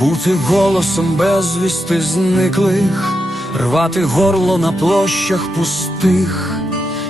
Бути голосом безвісти зниклих, рвати горло на площах пустих,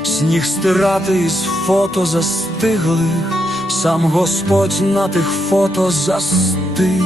сніг стирати із фото застиглих, сам Господь на тих фото застиг.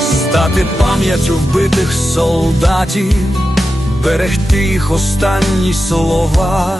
Стати пам'яттю вбитих солдатів, берегти їх останні слова,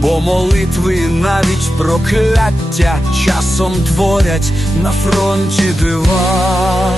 бо молитви навіть прокляття часом творять на фронті дива.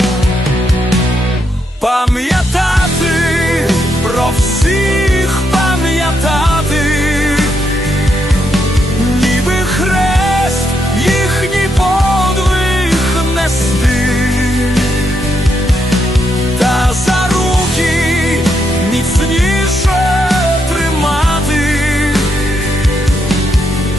Пам'ятати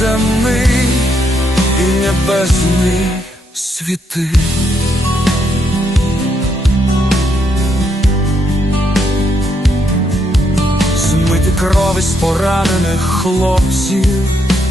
земний, і небесний світи. Змити крови з поранених хлопців,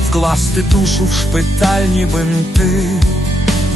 вкласти душу в шпитальні бинти,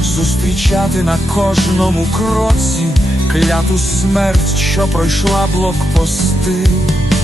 зустрічати на кожному кроці кляту смерть, що пройшла блокпости,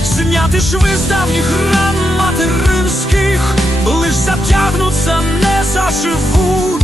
зняти шви з давніх ран материнських, лиш затягнуться, не заживуть.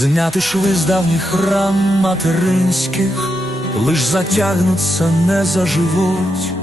Зняти шви з давніх ран материнських, лиш затягнуться, не заживуть.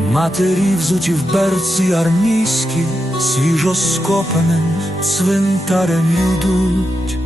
Матері взуті в берці армійські, свіжо скопаним цвинтарем йдуть.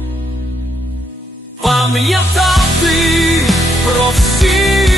Пам'ятати про всіх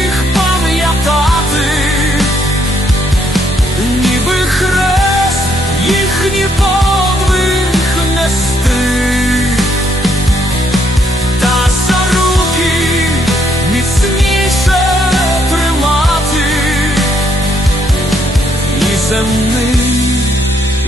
земний,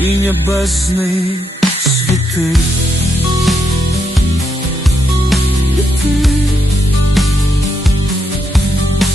і небесний світи.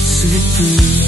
Світи.